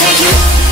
Take you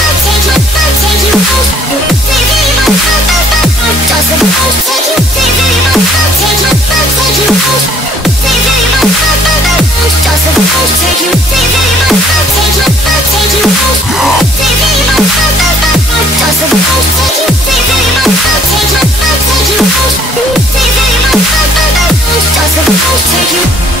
Take you.